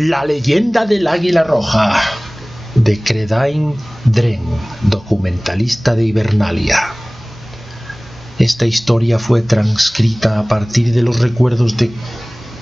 La leyenda del águila roja de Credain Dren, documentalista de Hibernalia. Esta historia fue transcrita a partir de los recuerdos de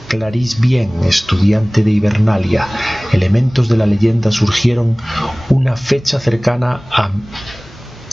Clarice Bien, estudiante de Hibernalia. Elementos de la leyenda surgieron una fecha cercana a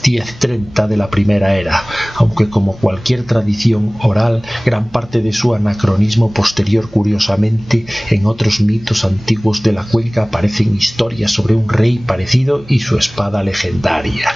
1030 de la primera era, aunque como cualquier tradición oral, gran parte de su anacronismo posterior curiosamente en otros mitos antiguos de la cuenca aparecen historias sobre un rey parecido y su espada legendaria.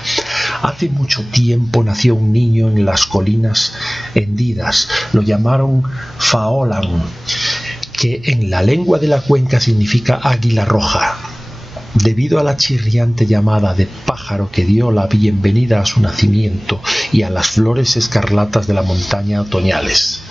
Hace mucho tiempo nació un niño en las colinas hendidas, lo llamaron Faolan, que en la lengua de la cuenca significa águila roja debido a la chirriante llamada de pájaro que dio la bienvenida a su nacimiento y a las flores escarlatas de la montaña otoñales.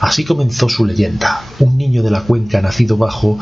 Así comenzó su leyenda, un niño de la cuenca nacido bajo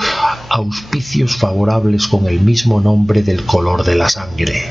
auspicios favorables con el mismo nombre del color de la sangre.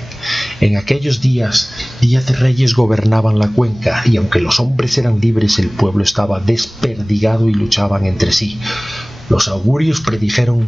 En aquellos días, diez reyes gobernaban la cuenca y aunque los hombres eran libres, el pueblo estaba desperdigado y luchaban entre sí. Los augurios predijeron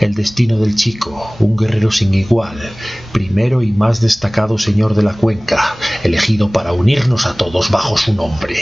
el destino del chico, un guerrero sin igual, primero y más destacado señor de la cuenca, elegido para unirnos a todos bajo su nombre.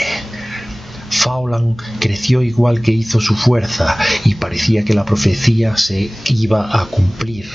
Faulan creció igual que hizo su fuerza y parecía que la profecía se iba a cumplir.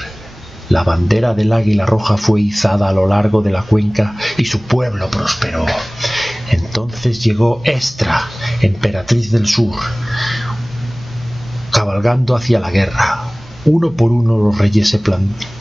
La bandera del águila roja fue izada a lo largo de la cuenca y su pueblo prosperó. Entonces llegó Estra, emperatriz del sur, cabalgando hacia la guerra. Uno por uno los reyes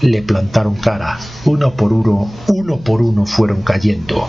le plantaron cara, uno por uno, uno por uno fueron cayendo,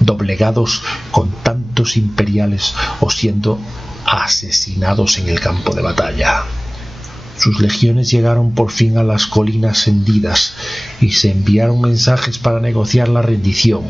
doblegados con tantos imperiales o siendo asesinados en el campo de batalla. Sus legiones llegaron por fin a las colinas hendidas y se enviaron mensajes para negociar la rendición.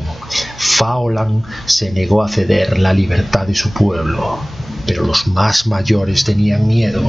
Faolan se negó a ceder la libertad de su pueblo pero los más mayores tenían miedo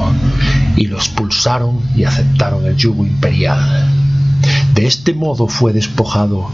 y lo expulsaron y aceptaron el yugo imperial. De este modo fue despojado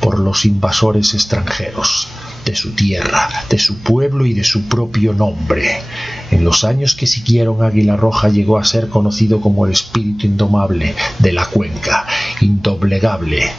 por los invasores extranjeros de su tierra, de su pueblo y de su propio nombre. En los años que siguieron Águila Roja llegó a ser conocido como el espíritu indomable de la cuenca, indoblegable,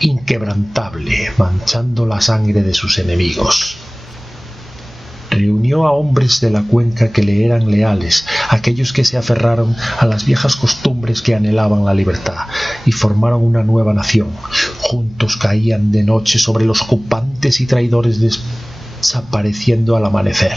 inquebrantable, manchando la sangre de sus enemigos reunió a hombres de la cuenca que le eran leales, aquellos que se aferraron a las viejas costumbres que anhelaban la libertad, y formaron una nueva nación. Juntos caían de noche sobre los ocupantes y traidores desapareciendo al amanecer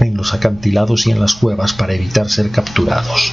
en los acantilados y en las cuevas para evitar ser capturados.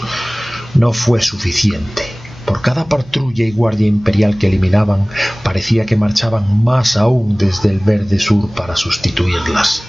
No fue suficiente. Por cada patrulla y guardia imperial que eliminaban, parecía que marchaban más aún desde el verde sur para sustituirlas.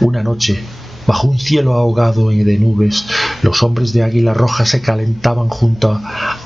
Una noche, bajo un cielo ahogado de nubes, los hombres de Águila Roja se calentaban junto a,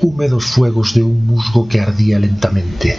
húmedos fuegos de un musgo que ardía lentamente.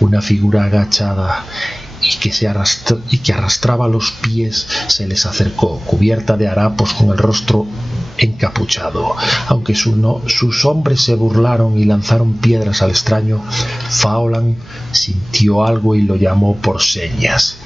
Una figura agachada y que, se arrastraba los pies se les acercó, cubierta de harapos con el rostro encapuchado. Aunque sus hombres se burlaron y lanzaron piedras al extraño, Faulan sintió algo y lo llamó por señas.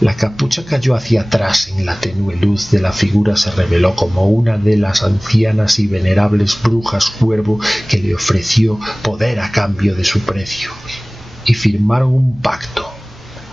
La capucha cayó hacia atrás en la tenue luz de la figura se reveló como una de las ancianas y venerables brujas cuervo que le ofreció poder a cambio de su precio. Y firmaron un pacto.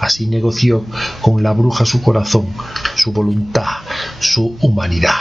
Así negoció con la bruja su corazón, su voluntad, su humanidad.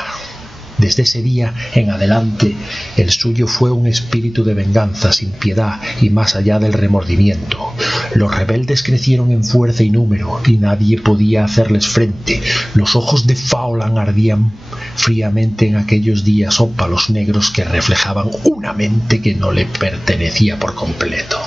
Desde ese día en adelante, el suyo fue un espíritu de venganza sin piedad y más allá del remordimiento. Los rebeldes crecieron en fuerza y número y nadie podía hacerles frente. Los ojos de Faulan ardían fríamente en aquellos días ópalos negros que reflejaban una mente que no le pertenecía por completo.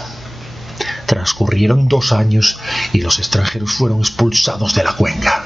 Transcurrieron dos años y los extranjeros fueron expulsados de la cuenca.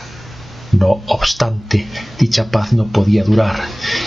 No obstante, dicha paz no podía durar,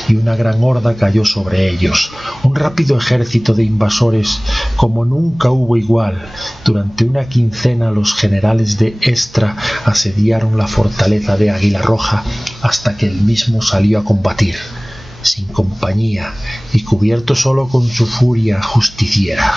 y una gran horda cayó sobre ellos, un rápido ejército de invasores como nunca hubo igual. Durante una quincena los generales de Estra asediaron la fortaleza de Águila Roja hasta que él mismo salió a combatir, sin compañía y cubierto solo con su furia justiciera.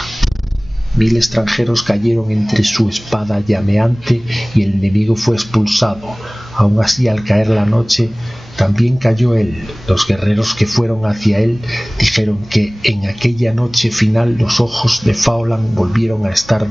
Mil extranjeros cayeron entre su espada llameante y el enemigo fue expulsado. Aun así, al caer la noche, también cayó él. Los guerreros que fueron hacia él dijeron que en aquella noche final los ojos de Faulan volvieron a estar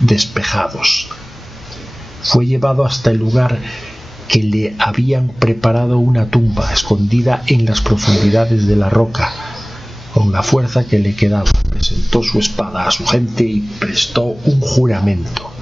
despejados. Fue llevado hasta el lugar que le habían preparado una tumba escondida en las profundidades de la roca. Con la fuerza que le quedaba, presentó su espada a su gente y prestó un juramento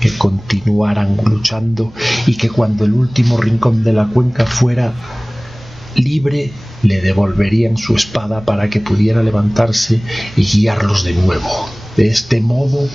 que continuaran luchando y que cuando el último rincón de la cuenca fuera libre le devolverían su espada para que pudiera levantarse y guiarlos de nuevo. De este modo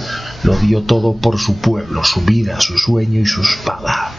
lo dio todo por su pueblo, su vida, su sueño y su espada.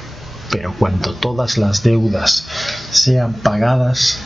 Pero cuando todas las deudas sean pagadas,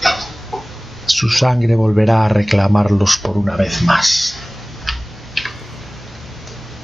su sangre volverá a reclamarlos por una vez más.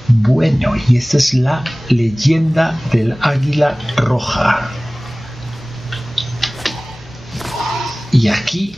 Bueno, y esta es la leyenda del águila roja. Y aquí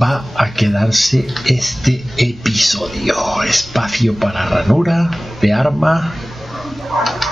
va a quedarse este episodio. Espacio para ranura de arma.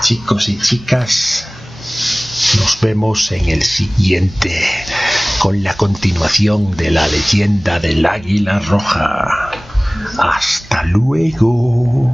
Chicos y chicas, nos vemos en el siguiente con la continuación de la leyenda del águila roja. Hasta luego.